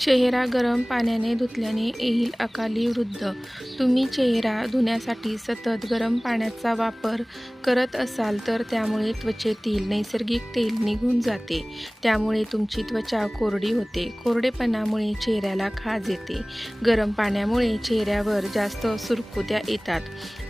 चेहरा गरम पाण्याने धुतल्याने येईल अकाली वृद्ध. तुम्ही चेहरा धुण्यासाठी सतत गरम पाण्याचा वापर करत असाल तर त्यामुळे त्वचेतील नैसर्गिक तेल निघून जाते. त्यामुळे तुमची त्वचा कोरडी होते. कोरडेपणामुळे चेहऱ्याला खाज येते. गरम पाण्यामुळे चेहऱ्यावर जास्त सुरकुत्या येतात.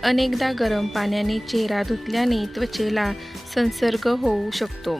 अनेकदा गरम पाण्याने चेहरा धुतल्याने त्वचेला संसर्ग होऊ शकतो.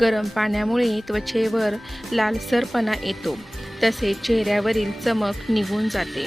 गरम पाण्यामुळे त्वचेवर लालसरपणा येतो. तसेच चेहऱ्यावरील चमक निघून जाते.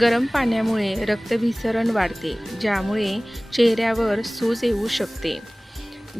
गरम पाण्यामुळे रक्तभिसरण वाढते ज्यामुळे चेहऱ्यावर सूज येऊ शकते.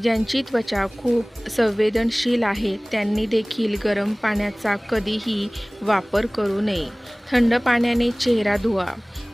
ज्यांची त्वचा खूप संवेदनशील आहे त्यांनी देखील गरम पाण्याचा कधीही वापर करू नये. थंड पाण्याने चेहरा धुवा.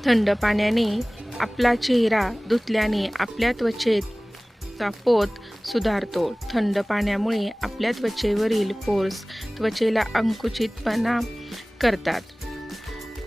थंड पाण्याने आपला चेहरा धुतल्याने आपल्या त्वचेचा पोत सुधारतो. थंड पाण्यामुळे आपल्या त्वचेवरील पोर्स त्वचेला अंकुचितपणा करतात.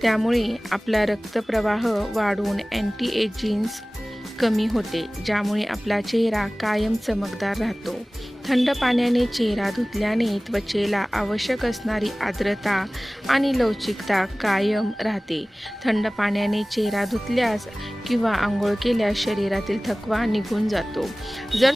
त्यामुळे आपला रक्तप्रवाह वाढून अँटी एजिन्स कमी होते ज्यामुळे आपला चेहरा कायम चमकदार राहतो. थंड पाण्याने चेहरा धुतल्याने त्वचेला आवश्यक असणारी आर्द्रता आणि लवचिकता कायम राहते. थंड पाण्याने चेहरा धुतल्यास किंवा आंघोळ केल्यास शरीरातील थकवा निघून जातो. जर